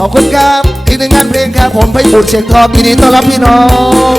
ขอบคุณครับอีกหนึ่งงานเพลงครับผมไปบุญเสียงทองยินดีต้อนรับพี่น้อง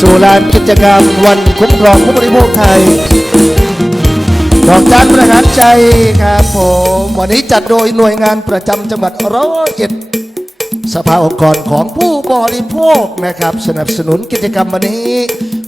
สู่ลานกิจกรรมวันคุ้มครองผู้บริโภคไทยดอกจานประหารใจครับผมวันนี้จัดโดยหน่วยงานประจำจังหวัดร้อยเอ็ดสภาองค์กรของผู้บริโภคนะครับ สนับสนุนกิจกรรมวันนี้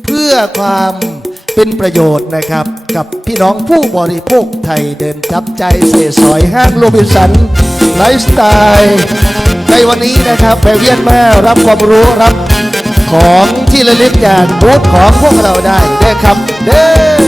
เพื่อความ เป็นประโยชน์นะครับ กับพี่น้องผู้บริโภคไทยเดินจับใจเสสอยห้างโรบินสันไลฟ์สไตล์ในวันนี้นะครับไปเวียนมารับความรู้รับของที่ระลึกจากบูธของพวกเราได้ได้ครับเด้อ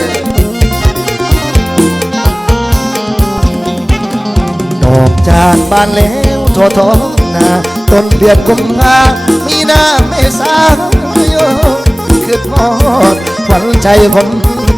ดอกจานบานแล้วทั่วท้อนาต้นเดือนกุมภามีนาเมษาโย คือทอดขวัญใจคน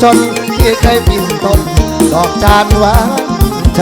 จนที่เคยปีนต้นดอกจานหวานใจ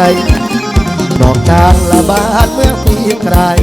ดอกจานละบาทเมื่อปีกลาย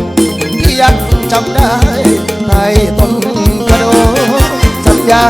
ที่ยังจำได้ในต้นกระโดดสัญญา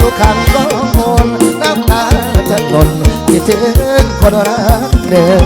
ทุกครั้งก็โอนน้ำตาจะหล่นคิดถึงคนรักเดิม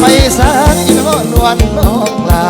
ไปสายนอนวันนองลา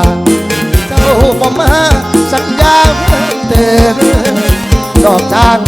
เจ้าบ่มาสัญญาเพิ่มเติมด อกจาน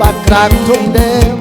บ้านกลางทุ่งเดิม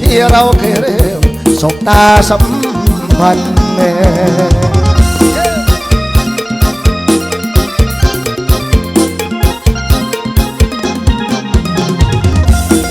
ที่เราเคยเริ่มสบตาสัมพันธ์แน่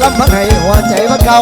ลำพันให้หัวใจคนเก่า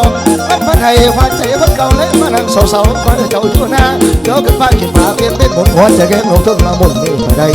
ลำพันให้หัวใจคนเก่าเลยมานั่งเศร้าๆคอยเจ้าอยู่หน้าเดี๋ยวขึ้นฟ้าขึ้นฟ้าเปลี่ยนเป็นหมดหัวใจแกงลงทุนละมุนนี่ไปได้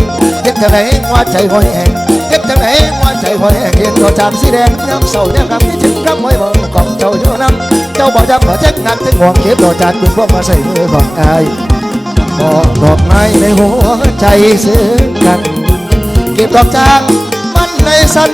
เฮ็ดจังไหนหัวใจหัวแห้ง เฮ็ดจังไหนหัวใจหัวแห้งเห็นดอกจานสีแดงย้ำเศร้าย้ำกำคิดถึงคำไว้บอกของเจ้าอยู่น้ำเจ้าบอกจำขอแจ็คงานถึงห่วงเก็บดอกจานคุณพวกมาใส่มือบอกอายบอกดอกไม้ในหัวใจซื้อกันเก็บดอกจานมันในสัญ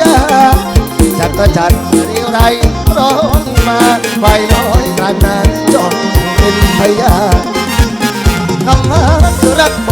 ญาจักระจันเรียวไรร้อนมาไฟน้อยนานนานจนเป็นพยาคำว่ารักบ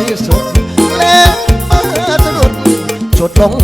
ริสุทธิ์แล้วมาสะดุด จุดลง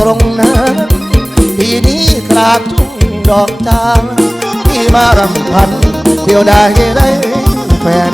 ตรงนั้นปีนี้กราบทุ่งดอกจานที่มารำพันเดียวได้ได้แฟน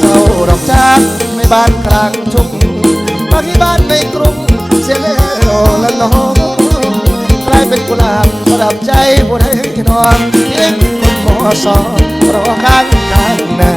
เราดอกจานในบ้านกลางทุ่งมาที่บ้านในกรุงเสียแล้วละน้องกลายเป็นกุหลาบประดับใจผู้ใดนอนเพียงคนหมอสอนรอข้างกลางนา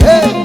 เ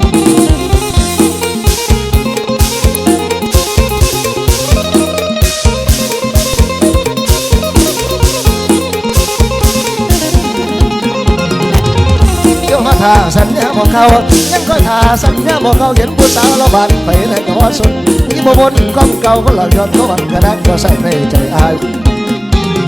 สัญญาบอกเขายังคอยทาสัญญาบอกเขาเห็นผู้สาวเราบานไปในกอสุดที่บ่บนก้องเก่าก็หลอกยอดก็วันกระดักก็ใส่ในใจอาย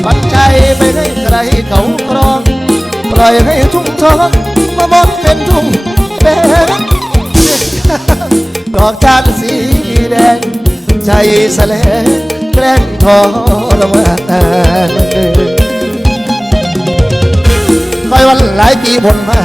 ปัจจัยไม่ได้ใครเขาครองปล่อยให้ทุ่งทองมามองเป็นทุ่งแดงดอกจานสีแดงใจแสลงแกล้งทรมานคอยวันหลายปีผลมา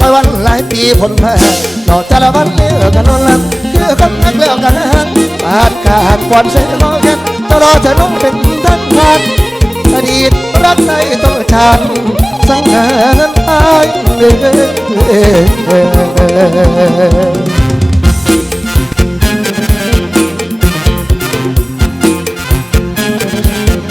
คอยวันหลายปีผลแพ้ต่อจาละวันเลี้ยกันนอนหลับคือคนนักเลี้ยวกันปาดขาดก่อนเสียรอแค่ตลอดจะน้องเป็นทั้งพันอดีตรักในต้องฉันสังหารอายเอบ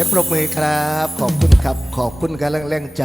สียงปรบมือครับ ขอบคุณครับ ขอบคุณการแรงใจ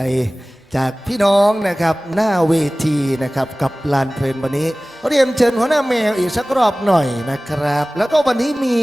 จากพี่น้องนะครับหน้าเวทีนะครับกับลานเพลินวันนี้ เรียนเชิญหัวหน้าแมวอีกสักรอบหน่อยนะครับ แล้วก็วันนี้มี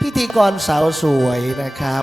พิธีกรสาวสวยนะครับ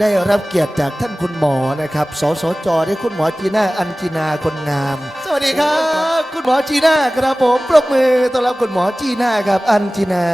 ได้รับเกียรติจากท่านคุณหมอนะครับสสจได้คุณหมอจีน่าอัญจีนาคนงาม สวัสดีครับ คุณหมอจีน่าครับผมปรบมือต้อนรับคุณหมอจีน่าครับอัญจีนา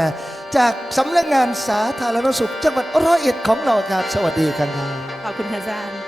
จากสำนักงานสาธารณสุข จังหวัดร้อยเอ็ดของเราครับ สวัสดีครับขอบคุณค่ะอาจารย์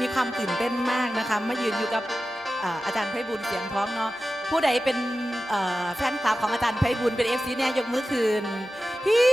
มีความตื่นเต้นมากนะคะมายืนอยู่กับอ่าอาจารย์ไพบุญเสียงพร้อมเนาะผู้ใดเป็นเอ่อแฟนคลับของอาจารย์ไพบุญเป็นเอฟซีเนี่ยยกมือคืนฮิ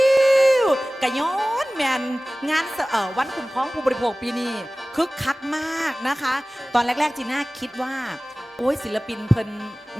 วกะย้อนแมนงานเอ่อวันคุ้มครองผู้บริโภคปีนี้คึกคักมากนะคะ ตอนแรก ๆจีน่าคิดว่า อ้ยศิลปินเพิ่น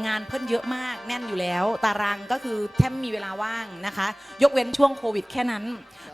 งานเพิ่นเยอะมากแน่นอยู่แล้ว ตารางก็คือแทบไม่มีเวลาว่างนะคะ ยกเว้นช่วงโควิดแค่นั้น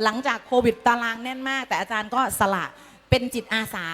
หลังจากโควิดตารางแน่นมาก แต่อาจารย์ก็สละเป็นจิตอาสา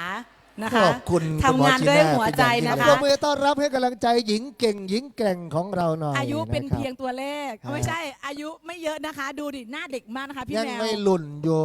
นะคะขอบคุณทำงานด้วยหัวใจนะปคะรบมือต้อนรับให้กำลังใจหญิงเก่ง หญิงแกร่งของเราหน่อยอายุเป็นนะครับเพียงตัวเลขครับไม่ใช่ อายุไม่เยอะนะคะ ดูดิหน้าเด็กมากนะคะพี่ยังแมวไม่หลุ่นอยู่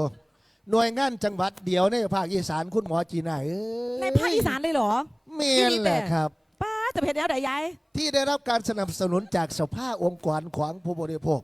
หน่วยงานจังหวัดเดียวในภาคอีสานคุณหมอจีน่าเอ้ยในภาคอีสานเลยเหรอเมียนแหละครับป้า จะเพจแล้วไหนยายที่ได้รับการสนับสนุนจากสภาองค์กรขวางผู้บริโภค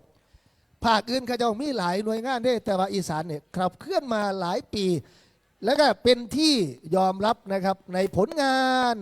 ภาคอื่นเขาจะมีหลายหน่วยงานได้แต่ว่าอีสานเนี่ยขับเคลื่อนมาหลายปี แล้วก็เป็นที่ยอมรับนะครับในผลงาน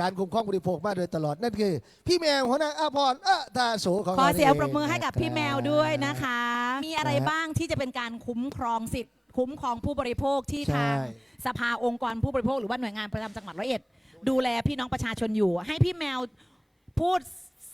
การคุ้มครองผู้บริโภคมาโดยตลอดนั่นคือ พี่แมวหัวหน้าอาพรอะตาโสของขอเราเสียงปรบมือให้กับพี่แมวด้วยนะคะ มีอะไรบ้างที่จะเป็นการคุ้มครองสิทธิ์ คุ้มครองผู้บริโภคที่ทางสภาองค์กรผู้บริโภคหรือว่าหน่วยงานประจำจังหวัดร้อยเอ็ด ดูแลพี่น้องประชาชนอยู่ ให้พี่แมวพูด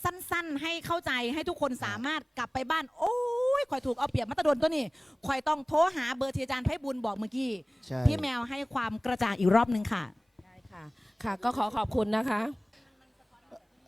สั้นๆ ให้เข้าใจให้ทุกคนสามารถกลับไปบ้าน โอ้ยคอยถูกเอาเปรียบมาตะโดนตัวนี้คอยต้องโทรหาเบอร์ที่อาจารย์ไพบุญบอกเมื่อกี้ ใช่ พี่แมวให้ความกระจ่างอีกรอบหนึ่งค่ะค่ะ ค่ะ ก็ขอขอบคุณนะคะ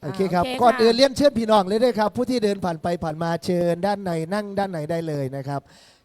โอเคครับ โอเคค่ะ ก่อนอื่นเลี้ยนเชิญพี่น้องเลยด้วยครับ ผู้ที่เดินผ่านไปผ่านมาเชิญด้านในนั่งด้านในได้เลยนะครับ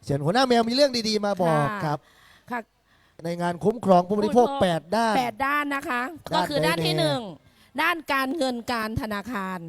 เชิญหัวหน้าแมวมีเรื่องดีๆมาบอกครับค่ะ ในงานคุ้มครองผู้บริโภคผู้บริโภค 8 ด้าน แปดด้านนะคะ ด้านก็คือด้านที่ใดๆ หนึ่งด้านการเงินการธนาคาร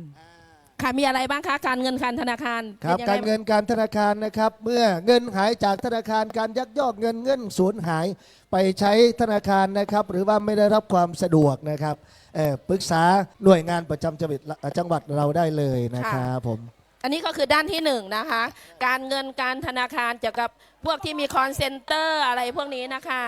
ค่ะมีอะไรบ้างคะ การเงินการธนาคารครับป็ยังไงการเงินการธนาคารนะครับ เมื่อเงินหายจากธนาคารการยักยอกเงินเงินสูญหายไปใช้ธนาคารนะครับ หรือว่าไม่ได้รับความสะดวกนะครับเอ่อปรึกษาหน่วยงานประจำจังหวัดจังหวัดเราได้เลยนะครับผม อันนี้ก็คือด้านที่หนึ่งนะคะ การเงินการธนาคารเกี่ยวกับ พวกที่มีคอนเซนเตอร์อะไรพวกนี้นะคะ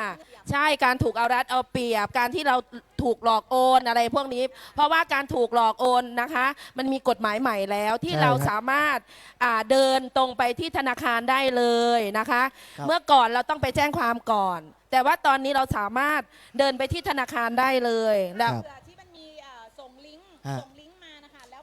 ใช่การถูกเอารัดเอาเปรียบ การที่เราถูกหลอกโอนอะไรพวกนี้ เพราะว่าการถูกหลอกโอนนะคะ มันมีกฎหมายใหม่แล้วที่ใช่เราครับสามารถอ่าเดินตรงไปที่ธนาคารได้เลยนะคะ ครับ เมื่อก่อนเราต้องไปแจ้งความก่อน แต่ว่าตอนนี้เราสามารถเดินไปที่ธนาคารได้เลยแล้ว ครับ เผื่อที่มันมีเอ่อส่งลิงก์ฮะส่งลิงก์มานะคะแล้ว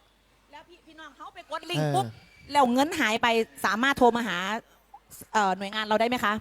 แล้วพี่พี่น้องเขาไปกดลิงก์เออ ปุ๊บแล้วเงินหายไปสามารถโทรมาหา เอ่อหน่วยงานเราได้ไหมคะ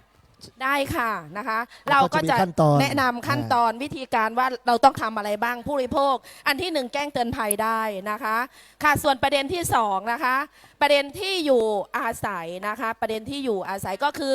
ได้ค่ะนะคะแล้วเราก็ก็จะมีจะขั้นตอนแนะนำขั้นตอนวิธีการว่าเราต้องทำอะไรบ้างผู้บริโภค อันที่หนึ่งแจ้งเตือนภัยได้นะคะ ค่ะส่วนประเด็นที่สองนะคะ ประเด็นที่อยู่อาศัยนะคะ ประเด็นที่อยู่อาศัยก็คือ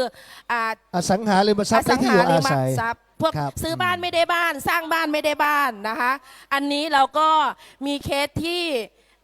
อ่า อสังหาริมทรัพย์และที่อยู่อาศัยทรัพย์พวกครับซื้อบ้านไม่ได้บ้าน สร้างบ้านไม่ได้บ้านนะคะ อันนี้เราก็มีเคสที่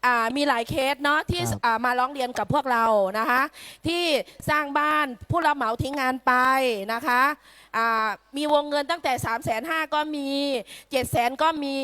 อ่ามีหลายเคสเนาะที่ครับ อ่ามาร้องเรียนกับพวกเรานะคะ ที่สร้างบ้านผู้รับเหมาทิ้งงานไปนะคะอ่า มีวงเงินตั้งแต่ 3 5 0 0 0ก็มี 7 0 0 0 0ก็มี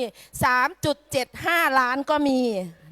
3.75 ล้านก็มี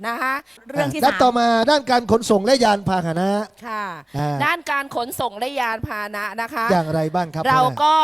นะคะเรื่องที่ด้านสามต่อมาด้านการขนส่งและยานพาหนะ ค่ะ อ่า ด้านการขนส่งและยานพาหนะนะคะ อย่างไรบ้างครับเราหัวหน้ก็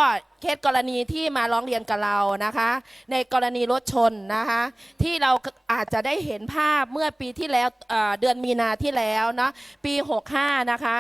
เคสกรณีที่มาร้องเรียนกับเรานะคะ ในกรณีรถชนนะคะ ที่เราอาจจะได้เห็นภาพเมื่อปีที่แล้วเอ่อเดือนมีนาที่แล้วเนาะปี 65 นะคะ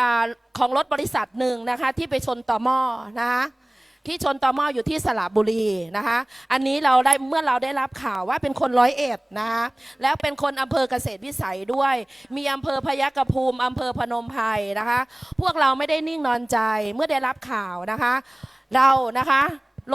อาของรถบริษัทหนึ่งนะคะที่ไปชนต่อหม้อนะคะ ที่ชนต่อม้ออยู่ที่สระบุรีนะคะ อันนี้เราได้เมื่อเราได้รับข่าวว่าเป็นคนร้อยเอ็ดนะคะแล้วเป็นคนอำเภอเกษตรวิสัยด้วย มีอำเภอพยัคฆภูมิอำเภอพนมไพรนะคะ พวกเราไม่ได้นิ่งนอนใจเมื่อได้รับข่าวนะคะ เรานะคะ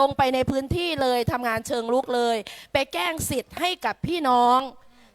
ลงไปในพื้นที่เลยทำงานเชิงลุกเลย ไปแก้งสิทธิ์ให้กับพี่น้อง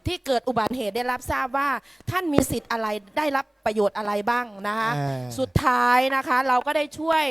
ที่เกิดอุบัติเหตุได้รับทราบว่าท่านมีสิทธิ์อะไรได้รับประโยชน์อะไรบ้างนะคะ อ่า สุดท้ายนะคะเราก็ได้ช่วย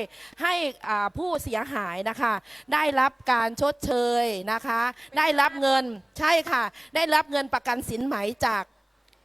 ให้อ่าผู้เสียหายนะคะ ได้รับการชดเชยนะคะ ได้รับเงินใช่ค่ะ ได้รับเงินประกันสินไหมจาก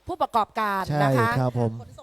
ผู้ประกอบการใช่นะคะ ครับผม ขนส่งใช่ไหม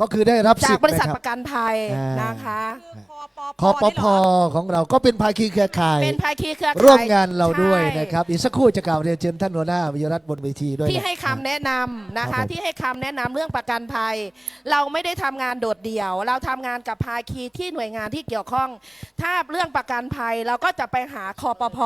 ก็คือได้รับจาสิกทธิ์บริษัทนะคประกันภัยอ่าน นะคะ คือคอปคอปนี่พเหรอของเราก็เป็นภาคีเครือข่าย เป็นภาคีเครือข่ายร่วมงานเราด้วยใช่นะครับอีกสักครู่จะกล่าวเรียนเชิญท่านหัวหน้าวิยรัตน์บนเวทีด้วยที่นะ ให้คำแนะนำนะครัคะ บผม ที่ให้คำแนะนำเรื่องประกันภัย เราไม่ได้ทำงานโดดเดี่ยว เราทำงานกับภาคีที่หน่วยงานที่เกี่ยวข้อง ถ้าเรื่องประกันภัยเราก็จะไปหาคอปพ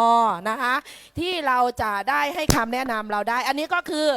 นะคะ ที่เราจะได้ให้คำแนะนำเราได้ อันนี้ก็คือ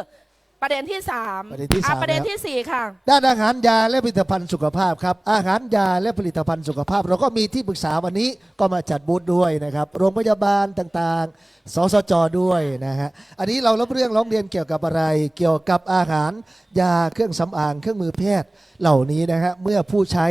ประเด็นที่สามประเด็นที่สามอะประเด็นแล้ว ที่สี่ค่ะ ด้านอาหารยาและผลิตภัณฑ์สุขภาพครับ อาหารยาและผลิตภัณฑ์สุขภาพ เราก็มีที่ปรึกษาวันนี้ก็มาจัดบูธด้วยนะครับ โรงพยาบาลต่างๆ สสจด้วยนะฮะ อันนี้เรารับเรื่องร้องเรียนเกี่ยวกับอะไร เกี่ยวกับอาหารยาเครื่องสำอางเครื่องมือแพทย์เหล่านี้นะฮะ เมื่อผู้ใช้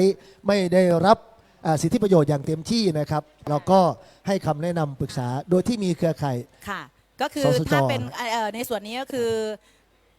ไม่ได้รับอ่าสิทธิประโยชน์อย่างเต็มที่นะครับ เราก็ให้คำแนะนำปรึกษาโดยที่มีเครือข่าย ค่ะ ก็คือสสจ ถ้าเป็นเอ่อในส่วนนี้ก็คือ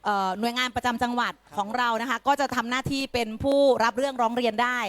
เอ่อหน่วยงานประจำจังหวัดของเรานะคะ ก็จะทำหน้าที่เป็นผู้รับเรื่องร้องเรียนได้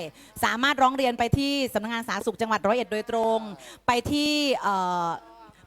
สามารถร้องเรียนไปที่สำนักงานสาธารณสุขจังหวัดร้อยเอ็ดโดยตรง ไปที่เอ่อ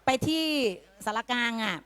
ไปที่สารกลางอะ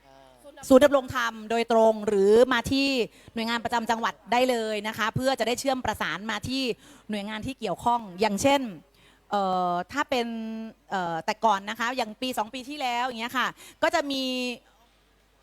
ศูนย์ดำรงธรรมโดยตรงหรือมาที่หน่วยงานประจำจังหวัดได้เลยนะคะ เพื่อจะได้เชื่อมประสานมาที่หน่วยงานที่เกี่ยวข้อง อย่างเช่นเอ่อถ้าเป็นเอ่อแต่ก่อนนะคะ อย่างปี 2 ปีที่แล้วอย่างเงี้ยค่ะ ก็จะมี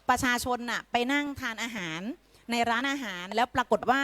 ประชาชนน่ะไปนั่งทานอาหารในร้านอาหารแล้วปรากฏว่า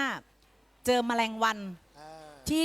เจอแมลงวันที่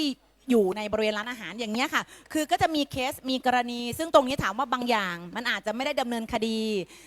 อยู่ในบริเวณร้านอาหารอย่างเงี้ยค่ะ คือก็จะมีเคสมีกรณี ซึ่งตรงนี้ถามว่าบางอย่าง มันอาจจะไม่ได้ดำเนินคดี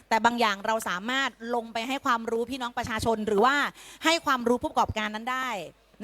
แต่บางอย่างเราสามารถลงไปให้ความรู้พี่น้องประชาชน หรือว่าให้ความรู้ผู้ประกอบการนั้นได้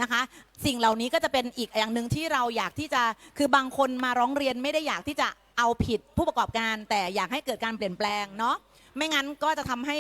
นะคะ สิ่งเหล่านี้ก็จะเป็นอีกอย่างหนึ่งที่เราอยากที่จะคือบางคนมาร้องเรียนไม่ได้อยากที่จะเอาผิดผู้ประกอบการ แต่อยากให้เกิดการเปลี่ยนแปลงเนาะ ไม่งั้นก็จะทำให้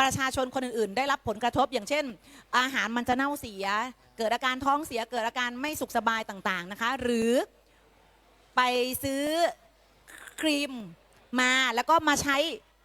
ประชาชนคนอื่นๆ ได้รับผลกระทบ อย่างเช่น อาหารมันจะเน่าเสีย เกิดอาการท้องเสียเกิดอาการไม่สุขสบายต่างๆนะคะ หรือไปซื้อครีมมาแล้วก็มาใช้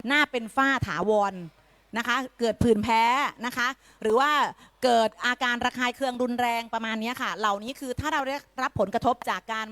หน้าเป็นฝ้าถาวรนะคะ เกิดผื่นแพ้นะคะ หรือว่าเกิดอาการระคายเคืองรุนแรงประมาณนี้ค่ะ เหล่านี้คือถ้าเราได้รับผลกระทบจากการ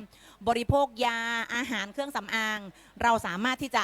บริโภคยาอาหารเครื่องสำอาง เราสามารถที่จะ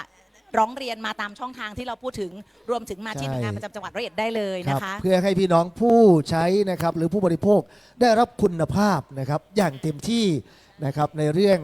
ร้องเรียนมาตามช่องทางที่เราพูดถึงรวมถึงมาที่ใช่หน่วยงานประจำจังหวัดร้อยเอ็ดได้เลยครันะบคะ เพื่อให้พี่น้องผู้ใช้นะครับหรือผู้บริโภคได้รับคุณภาพนะครับอย่างเต็มที่นะครับในเรื่อง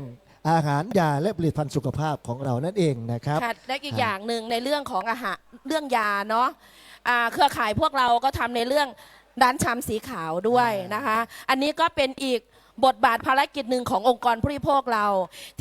อาหารยาและผลิตภัณฑ์สุขภาพของเรานั่นเองนะครับ ค่ะและอีกครับอย่างหนึ่งในเรื่องของอาหารเรื่องยาเนาะอ่าเครือข่ายพวกเราก็ทำในเรื่องร้านชามสีขาวด้วยนะคะ อันนี้ก็เป็นอีก บทบาทภารกิจหนึ่งขององค์กรผู้บริโภคเรา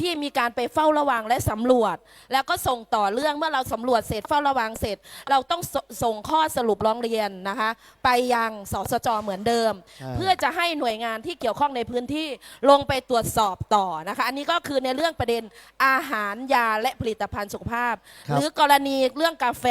ที่มีการไปเฝ้าระวังและสำรวจ แล้วก็ส่งต่อเรื่องเมื่อเราสำรวจเสร็จเฝ้าระวังเสร็จ เราต้องสส่งข้อสรุปร้องเรียนนะคะ ไปยังสสจเหมือนเดิมใช่เพื่อจะให้หน่วยงานที่เกี่ยวข้องในพื้นที่ลงไปตรวจสอบต่อนะคะ อันนี้ก็คือในเรื่องประเด็นอาหารยาและผลิตภัณฑ์สุขภาพครับหรือกรณีเรื่องกาแฟ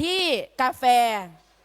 ที่กาแฟ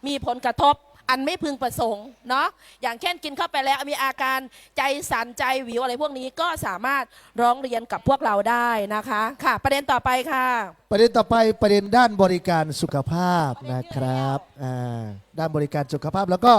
มีผลกระทบ อันไม่พึงประสงค์เนาะอย่างเช่นกินเข้าไปแล้วมีอาการใจสั่นใจวิวอะไรพวกนี้ก็สามารถร้องเรียนกับพวกเราได้นะคะค่ะ ประเด็นต่อไปค่ะ ประเด็นต่อไปประเด็นด้านบริการสุขภาพนะครับอ่าด้านบริการสุขภาพแล้วก็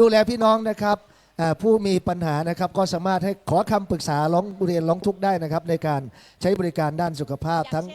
ดูแลพี่น้องนะครับอ่าผู้มีปัญหานะครับก็สามารถให้ขอคำปรึกษาร้องเรียนร้องทุกข์ได้นะครับ ในการใช้บริการด้านสุขภาพทั้ง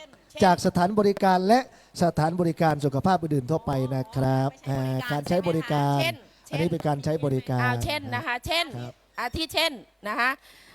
จากสถานบริการและ สถานบริการสุขภาพอื่นๆทั่วไปนะครับอ่าการใช้บริการ เช่นอันนี้เป็นการใช้บริการ อ่าเช่นนะคะ เช่น ครับ อาทิเช่นนะคะ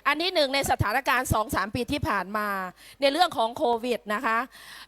อันนี้หนึ่งในสถานการณ์ 2-3 ปีที่ผ่านมา ในเรื่องของโควิดนะคะ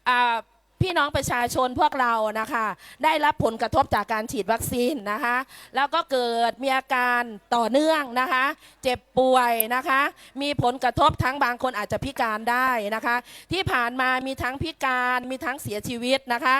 อ่า พี่น้องประชาชนพวกเรานะคะ ได้รับผลกระทบจากการฉีดวัคซีนนะคะ แล้วก็เกิดมีอาการต่อเนื่องนะคะ เจ็บป่วยนะคะ มีผลกระทบทั้งบางคนอาจจะพิการได้นะคะ ที่ผ่านมามีทั้งพิการมีทั้งเสียชีวิตนะคะ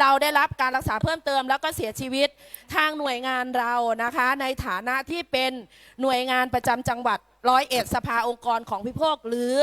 เราได้รับการรักษาเพิ่มเติมแล้วก็เสียชีวิตทางหน่วยงานเรานะคะ ในฐานะที่เป็นหน่วยงานประจำจังหวัดร้อยเอ็ดสภาองค์กรของพิพกหรือ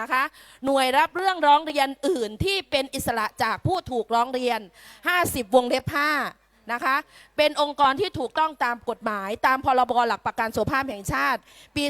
นะคะ หน่วยรับเรื่องร้องเรียนอื่นที่เป็นอิสระจากผู้ถูกร้องเรียน 50 วงเล็บ5นะคะ เป็นองค์กรที่ถูกต้องตามกฎหมาย ตามพรบหลักประกันสุขภาพแห่งชาติ ปี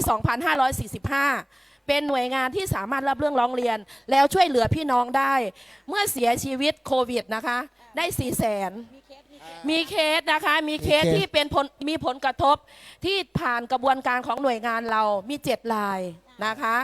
2545 เป็นหน่วยงานที่สามารถรับเรื่องร้องเรียน แล้วช่วยเหลือพี่น้องได้ เมื่อเสียชีวิตโควิดนะคะ ได้ 4 0 0แสนมีเคสนะคะมีเคสมีเคสที่เป็นผลมีผลกระทบที่ผ่านกระบวนการของหน่วยงานเรามีเจ็ดลายนะคะ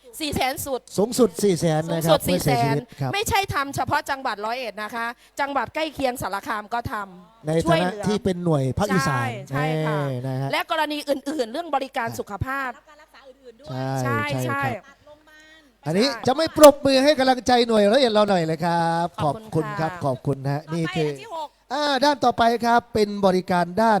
สี่แสนสุด สูงสุด4 0 0แสนสูนะงครัสุบดเมื่สี่อแสเสียชีนวิตครับ ไม่ใช่ทำเฉพาะจังหวัดร้อยเอ็ดนะคะ จังหวัดใกล้เคียงสารคามก็ทำในช่ฐาวยนะเหลือ ที่เป็นหน่วยภาคอีสานใช่ใช่ค่ะเอ้ยนะฮะและกรณีอื่นๆ เรื่องบริการสุขภาพการรักษาอื่นๆด้วยใช่ ใช่ใช่ใช่ครับตัดโรงพยาบาล อันนี้จะไม่ปรบมือให้กำลังใจหน่วยละเอียดเราหน่อยเลยครับ ขขออบบคุคุณณครับค่ะขอบคุณนะฮะนี่ต่อไปคืออันที่หก อ่าด้านต่อไปครับเป็นบริการด้าน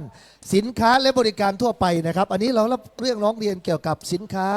สินค้าและบริการทั่วไปนะครับ อันนี้เรารับเรื่องร้องเรียนเกี่ยวกับสินค้า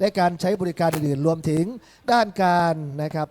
และการใช้บริการอื่นๆรวมถึงด้านการนะครับ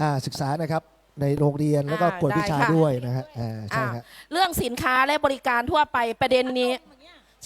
อ่าศึกษานะครับในโรงเรียนแล้วก็อ่ากวดวิชาได้ค่ะ ด้วยนะฮะอ่าใช่อะครับ เรื่องสินค้าและบริการทั่วไปประเด็นนี้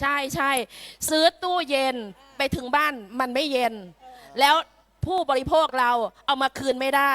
ใช่ใช่ซื้อตู้เย็นไปถึงบ้านมันไม่เย็น แล้วผู้บริโภคเราเอามาคืนไม่ได้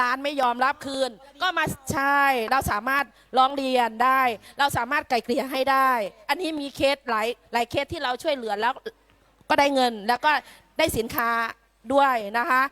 ร้านไม่ยอมรับคืน ก็มาใช่เราสามารถร้องเรียนได้ เราสามารถไกล่เกลี่ยให้ได้ อันนี้มีเคสหลายหลายเคสที่เราช่วยเหลือแล้วก็ได้เงินแล้วก็ได้สินค้าด้วยนะคะ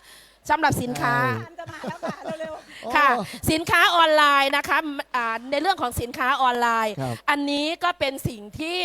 สำหรับสินค้าใช่จะมาแล้วค่ะเร็วค่ะโอ้สินค้าออนไลน์นะคะอ่าในเรื่องของสินค้าออนไลน์ครับอันนี้ก็เป็นสิ่งที่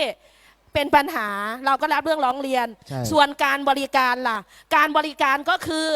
เป็นปัญหาเราก็รับเรื่องร้องเรียนใช่ส่วนการบริการล่ะ การบริการก็คือ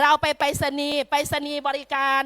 เราไปไปรษณีย์ไปรษณีย์บริการ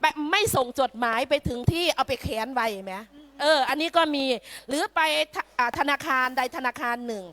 แบบไม่ส่งจดหมายไปถึงที่เอาไปเขียนไว้ไหมเออ อันนี้ก็มีหรือไปธอ่าธนาคารใดธนาคารหนึ่ง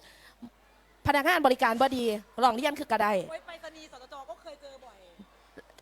พนักงานบริการบ่ดีร้องเรียนคือกระไดๆไปสนีย์สตจก็เคยเจอบ่อย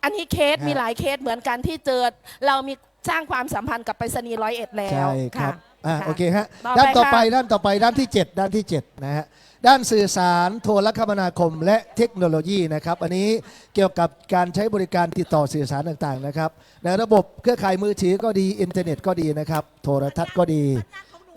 อันนี้เคสฮะมีหลายเคสเหมือนกันที่เจอเรามีสร้างความสัมพันธ์กับไปรษณีย์ร้อยเอ็ดแล้วใช่ครับอ่าะโอเคฮะต่อไปด้านต่อไปค่ะด้านต่อไปด้านที่ 7 ด้านที่7นะฮะ ด้านสื่อสารโทรคมนาคมและเทคโนโลยีนะครับ อันนี้เกี่ยวกับการใช้บริการติดต่อสื่อสารต่างๆนะครับ ในระบบเครือข่ายมือถือก็ดีอินเทอร์เน็ตก็ดีนะครับ โทรทัศน์ก็ดี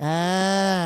อ่า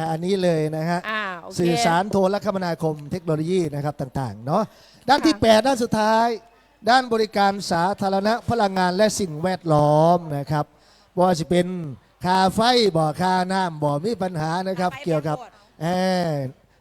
อันนี้เลยนะฮะอ่าโอเค สื่อสารโทรคมนาคมเทคโนโลยีนะครับต่างๆเนาะด้านที่ 8 ด้านสุดท้าย ด้านบริการสาธารณะพลังงานและสิ่งแวดล้อมนะครับว่าจะเป็นค่าไฟบ่อค่าน้ำบ่มีปัญหานะครับค่าไฟเกี่ยวกับแพงหมดเอ่อ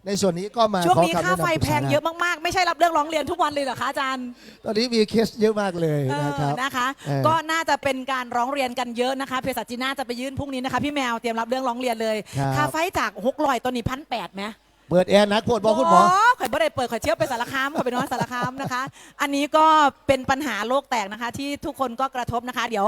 ในส่วนนี้ก็มาช่วงขอนี้คำค่าแนะนำไฟปรึกแพษางเยอะมากๆ ไม่ใช่รับเรื่องร้องเรียนทุกวันเลยเหรอคะอาจารย์ตอนนี้มีเคสเยอะมากเลยเออนะครับ นะคะ เออก็น่าจะเป็นการร้องเรียนกันเยอะนะคะเภสัชจีน่าจะไปยื่นพรุ่งนี้นะคะ พี่แมวเตรียมรับเรื่องร้องเรียนเลยครับ ค่าไฟจากหกร้อยตอนนี้พันแปดไหม เปิดแอร์นักโพดบอกคุณหมอ ข่อยบ่ได้เปิดข่อยเชี่ยวไปสารคามข่อยไปนอนสารคามนะคะ อันนี้ก็เป็นปัญหาโลกแตกนะคะ ที่ทุกคนก็กระทบนะคะ เดี๋ยว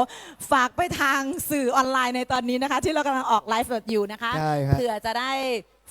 ฝากไปทางสื่อออนไลน์ในตอนนี้นะคะ ที่เรากำลังออกไลฟ์สดอยู่นะคะใช่ครับ เผื่อจะได้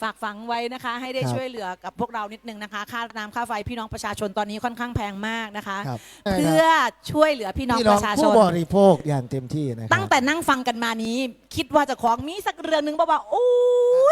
ฝากฝังไว้นะคะ ให้ได้ครับช่วยเหลือกับพวกเรานิดนึงนะคะ ค่าน้ำค่าไฟพี่น้องประชาชนตอนนี้ค่อนข้างแพงมากนะคะ ครับเพื่อช่วยเหลือพี่น้องพี่ปน้องระชาชผู้น บริโภคอย่างเต็มที่นะครับ ตั้งแต่นั่งฟังกันมานี้ คิดว่าจะของมีสักเรื่องหนึงบอกว่าโอ้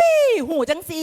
ยหูจังสี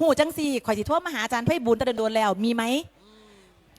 หูจังสีข่อยสิโทษมาหาอาจารย์ไพบุญตะเดินโดนแล้วมีไหม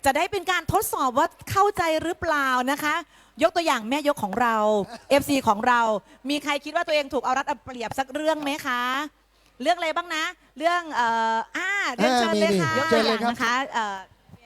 จะได้เป็นการทดสอบว่าเข้าใจหรือเปล่านะคะ ยกตัวอย่างแม่ยกของเรา FC ของเรา มีใครคิดว่าตัวเองถูกเอารัดเอาเปรียบสักเรื่องไหมคะ เรื่องอะไรบ้างนะ เรื่องเอ่ออ่าเรื่องอ่าเชิญเลยมีค่ะมียกเชิตัวญอเลยย่างครับ นะคะเอ่อ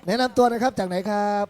แนะนำตัวนะครับจากไหนครับ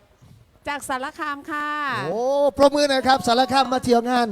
จากสารคามค่ะ โอ้ปรบมือหนะครับสารคามมาเที่ยวงาน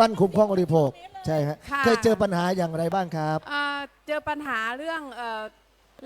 วันคุ้มครองบริโภคใช่ฮะค่ะ เคยเจอปัญหาอย่างไรบ้างครับ เอ่อเจอปัญหาเรื่องเอ่อ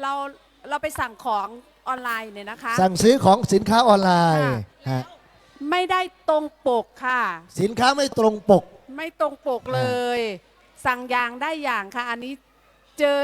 เราเราไปสั่งของออนไลน์เนี่ยนะคะ สั่งซื้อของสินค้าออนไลน์ฮะไม่ได้ตรงปกค่ะ สินค้าไม่ตรงปก ไม่ตรงปกเลย สั่งอย่างได้อย่างค่ะ อันนี้ เจอ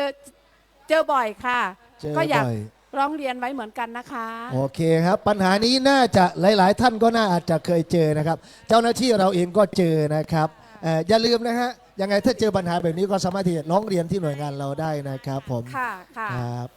เจอบ่อยค่ะ เจอก็อยากบ่อย ร้องเรียนไว้เหมือนกันนะคะ โอเคครับ ปัญหานี้น่าจะหลาย ๆ ท่านก็น่าอาจจะเคยเจอนะครับ เจ้าหน้าที่เราเองก็เจอนะครับเอ่ออย่าลืมนะฮะยังไงถ้าเจอปัญหาแบบนี้ก็สามารถที่จะร้องเรียนที่หน่วยงานเราได้นะครับผมค่ะค่ะ ครับ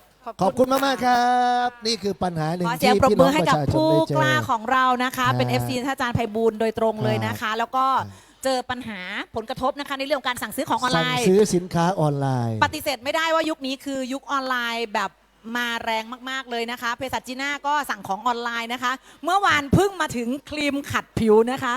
ขอบคุณมาก ๆ ครับ นี่คือปัญหาหนึ่งขอเสียงที่ปรบพี่มืน้อองให้ประกับชาชนผู้ได้เจกอล้าของเรานะคะ เป็นครับ FC ท่านอาจารย์ไพบูลย์โดยตรงเลยนะคะ แล้วก็ครับ เจอปัญหาผลกระทบนะคะในเรื่องของการสั่งซื้อของออนไลสั่งน์ ซื้อสินค้าออนไลน์ ปฏิเสธไม่ได้ว่ายุคนี้คือยุคออนไลน์แบบมาแรงมากๆเลยนะคะ เภสัชจีน่าก็สั่งของออนไลน์นะคะ เมื่อวานเพิ่งมาถึงครีมขัดผิวนะคะ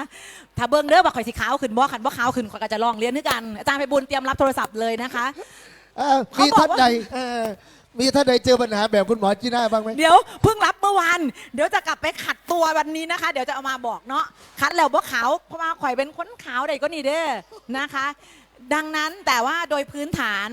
ถ้าเบิ้งเด้อว่าข่อยสีขาวขึ้นบ่ขันบ่ขาวขึ้นข่อยก็จะลองเรียนด้วยกัน อาจารย์ไพบูลย์เตรียมรับโทรศัพท์เลยนะคะ เอ่อเขามีบอกท่านว่า ใดเอ่อ มีท่านใดเจอปัญหาแบบคุณหมอจีน่าบ้างไหมเดี๋ยวเพิ่งรับเมื่อวานเดี๋ยวจะกลับไปขัดตัววันนี้นะคะ เดี๋ยวจะเอามาบอกเนาะขัดแล้วบ่ขาวเพราะว่าข่อยเป็นคนขาวใดก็นี่เด้อนะคะ ดังนั้นแต่ว่าโดยพื้นฐาน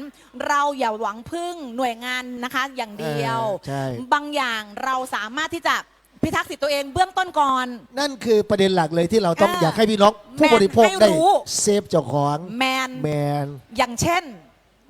เราอย่าหวังพึ่งหน่วยงานนะคะ อย่างเดียวเออใช่ บางอย่างเราสามารถที่จะพิทักษ์สิทธิตัวเองเบื้องต้นก่อน นั่นคือประเด็นหลักเลยที่เราต้องเอออยากให้พี่น้องผู้แมนบริโภคให้ได้รู้ เซฟเจ้าของแมนแมน อย่างเช่น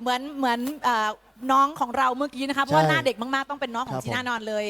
เหมือนเหมือนเอ่อน้องของเราเมื่อกี้นะคะเพราะว่าใช่หน้าเด็กมากๆต้องเป็นน้องขอครังบจีน่านอนเลย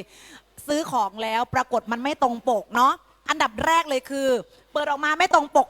ซื้อของแล้วปรากฏมันไม่ตรงปกเนาะอันดับแรกเลยคือ เปิดออกมาไม่ตรงปก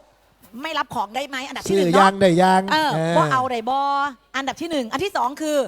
ไม่รับของได้ไหมอันดับที่ซื้หอนึ่งยาเนาะ งได้ยางเออเออว่าเอาได้บออันดับที่หนึ่ง อันที่สองคือ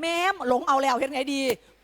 แม้มหลงเอาแล้วเห็นไงดี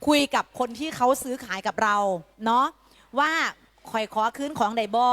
คุยกับคนที่เขาซื้อขายกับเรา เนาะว่าคอยขอคืนของได้บอ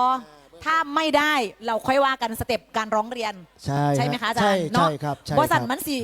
ถ้าไม่ได้เราค่อยว่ากันสเต็ปการร้องเรียน ใช่ใช่ไหมคะอาจารใช่ย์เนาะใช่ครับใช่บริษัทครับ มันสิ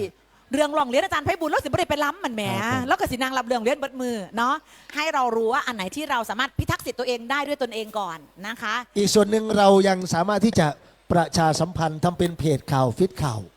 เรื่องร้องเรียนอาจารย์ไพบุญแล้วสิบ่ได้ไปล้ำมันแหมครับผม แล้วก็สินางรับเรื่องเรียนเบิดมือเนาะให้เรารู้ว่าอันไหนที่เราสามารถพิทักษ์สิทธิ์ตัวเองได้ด้วยตนเองก่อนนะคะ อีกส่วนหนึ่งเรายังสามารถที่จะประชาสัมพันธ์ทำเป็นเพจข่าวฟิตข่าวอ่า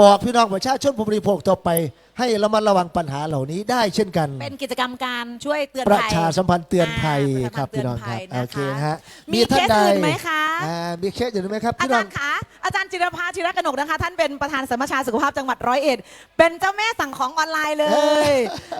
บอกพี่น้องประชาชนผู้บริโภคต่อไป ให้ระมัดระวังปัญหาเหล่านี้ได้เช่นกัน เป็นกิจกรรมการช่วยเตือนประภัยชาสัมพันธ์เตือนภัยอ่าครับประชาสัมพันธ์พี่น้องครับเตือนภัยนะคะโอเคนะฮะมีท่านเคสใดอื่นไหมคะอ่ามีเคสอื่นไหมครับอาพี่น้จาองรย์คะอาจารย์จิรภาชิรกนกนะคะ ท่านเป็นประธานสมัชชาสุขภาพจังหวัดร้อยเอ็ดเป็นเจ้าแม่สั่งของออนไลน์เลย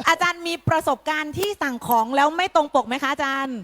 อาจารย์มีประสบการณ์ที่สั่งของแล้วไม่ตรงปกไหมคะอาจารย์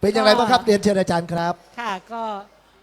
เป็นอย่างไรบ้างครับเรียนเชิญอาจารย์ครับ ค่ะก็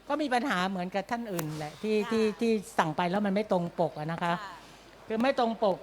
ก็มีปัญหาเหมือนกับท่านอื่นแหละที่ที่ที่สั่งไปแล้วมันไม่ตรงปกอะนะคะคือไม่ตรงปก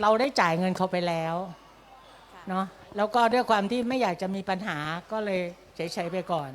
เราได้จ่ายเงินเขาไปแล้วเนาะแล้วก็ด้วยความที่ไม่อยากจะมีปัญหาก็เลยเฉยๆไปก่อน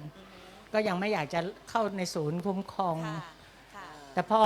ก็ยังไม่อยากจะเข้าในศูนย์คุ้มครองแต่พอ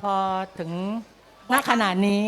พอถึงณขนาดนี้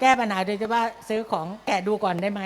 แก้ปัญหาโดยที่ว่าซื้อของแกะดูก่อนได้ไหม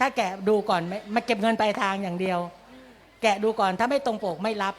ถ้าแกะดูก่อนไม่มาเก็บเงินปลายทางอย่างเดียว แกะดูก่อนถ้าไม่ตรงปกไม่รับ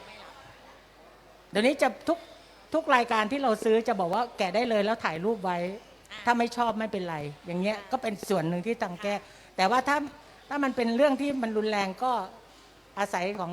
เดี๋ยวนี้จะทุกทุกรายการที่เราซื้อจะบอกว่าแกะได้เลยแล้วถ่ายรูปไว้ ถ้าไม่ชอบไม่เป็นไร อย่างเงี้ยก็เป็นส่วนหนึ่งที่ต้องแก้ แต่ว่าถ้าถ้ามันเป็นเรื่องที่มันรุนแรงก็อาศัยของ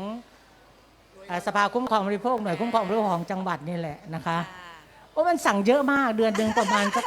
อ่าสภาคุ้มครองบริโภคหน่วยคุ้มครองบริโภคของจังหวัดนี่แหละนะคะเพราะมันสั่งเยอะมากเดือนหนึ่งประมาณสัก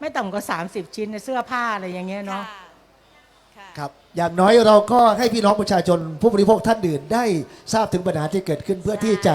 ไม่ต่ำกว่า30 ชิ้นในเสื้อผ้าอะไรอย่างเงี้ยเนาะครับ อย่างน้อยเราก็ให้พี่น้องประชาชนผู้บริโภคท่านอื่นได้ทราบถึงปัญหาที่เกิดขึ้นเพื่อที่จะ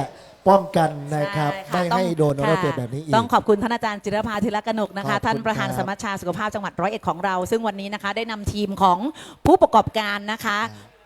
ป้องกันนะครับใช่ไม่ค่ะให้ต้องโดนเอาค่ะเปรียบแบบนี้อีก ต้องขอบคุณท่านอาจารย์จิรภาธิรกนกนะขคะอบคุณท่านประธานครับสมัชชาสุขภาพจังหวัดร้อยเอ็ดของเรา ซึ่งวันนี้นะคะได้นำทีมของผู้ประกอบการนะคะ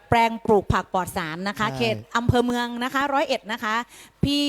แปลงปลูกผักปลอดสารนะคะ ใช่ เขตอำเภอเมืองนะคะร้อยเอ็ดนะคะ พี่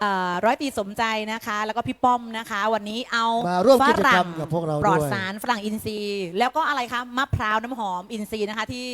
เอ่อร้อยตรีสมใจนะคะ แล้วก็พี่ป้อมนะคะ วันนี้เอามาร่วมฝกิจกรรรั่มงกับพวกเราปลอดด้วยสารฝรั่งอินทรีย์ แล้วก็อะไรคะมะพร้าวน้ำหอมอินทรีย์นะคะ ที่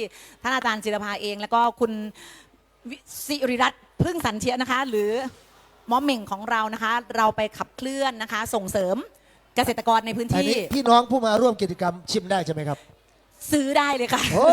ท่านอาจารย์จิรภาเอง แล้วก็คุณ วิสิริรัตน์พึ่งสันเทียนะคะ หรือหมอเหม่งของเรานะคะ เราไปขับเคลื่อนนะคะ ส่งเสริมเกษตรกรในพื้นอันที่นี้พี่น้องผู้มาร่วมกิจกรรมชิมได้ใช่ไหมครับ ซื้อได้เลยค่ะ โอ้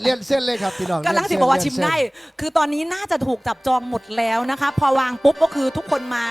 เลี่ยนเส้นเลยครับพี่น้องกำลังเลี่จะยนเส้นบอกว่าเลี่ชิยมนเส้นได้ คือตอนนี้น่าจะถูกจับจองหมดแล้วนะคะ พอวางปุ๊บก็คือทุกคนมา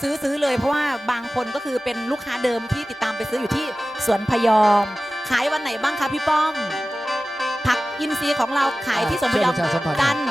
ซื้อซื้อเลย เพราะว่าบางคนก็คือเป็นลูกค้าเดิมที่ติดตามไปซื้ออยู่ที่สวนพยอม ขายวันไหนบ้างคะพี่ป้อม ผักอินทรีย์ของเราขายที่สวนพยอมช่วยประชาสัมพันธ์ จันทร์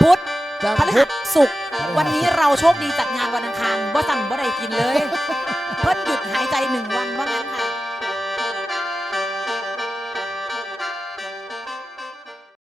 พุธจันทร์พฤพุหัธ สศุกร์พฤหัสวันนี้เราโชคดีจัดงานวันอังคารบ่สั่นบ่ได้กินเลย เพิ่นหยุดหายใจหนึ่ง